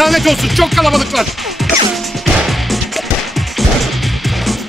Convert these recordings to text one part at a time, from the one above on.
Lanet olsun çok kalabalıklar.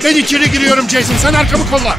Ben içeri giriyorum Jason. Sen arkamı kolla.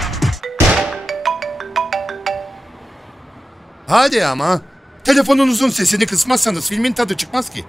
Hadi ama. Telefonunuzun sesini kısmazsanız filmin tadı çıkmaz ki.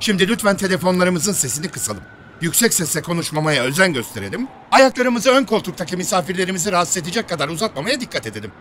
Şimdi lütfen telefonlarımızın sesini kısalım. Yüksek sesle konuşmamaya özen gösterelim. Ayaklarımızı ön koltuktaki misafirlerimizi rahatsız edecek kadar uzatmamaya dikkat edelim.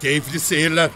Keyifli seyirler.